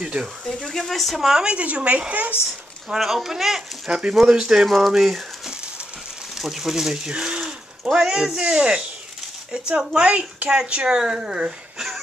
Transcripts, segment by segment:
You do. Did you give this to mommy? Did you make this? Want to open it? Happy Mother's Day, Mommy. What, what do you make you? What is It's- it? It's a light catcher.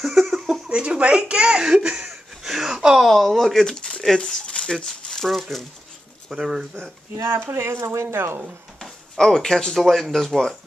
Did you make it? oh, look, it's it's it's broken. Whatever that. You gotta put it in the window. Oh, it catches the light and does what?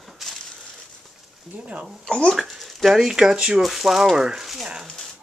You know. Oh, look, Daddy got you a flower. Yeah.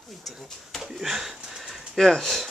We didn't. Yes.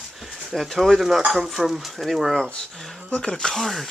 That totally did not come from anywhere else. Look at a card.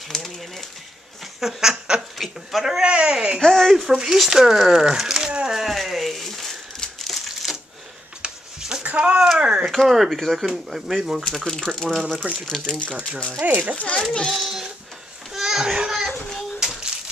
Candy in it. Peanut butter egg. Hey, from Easter. Yay. A card. A card. card because I couldn't. I made one because I couldn't print one out of my printer because the ink got dry. Hey, that's Mommy. Mommy.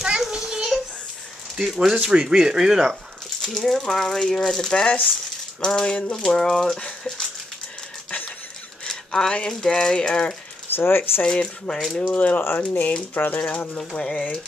Mommy. D- What does this read? Read it. Read it out. Dear Mommy, you're the best mommy in the world. I and Daddy are so excited for my new little unnamed brother on the way.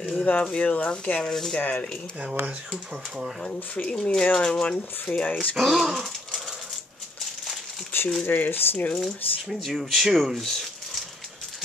We love you, love Gavin and Daddy. That was coupon for. One free meal and one free ice cream. you choose or you snooze. Which means you choose.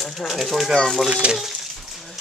Uh-huh. It's only found on Mother's Day.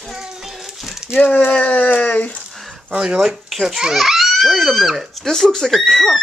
Mommy. Yay! Oh, you're like catcher. Wait a minute. This looks like a cup.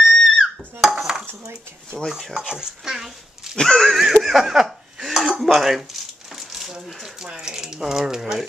It's not a cup, it's a light catcher. It's a light catcher. Bye. Mine. So he took my All right.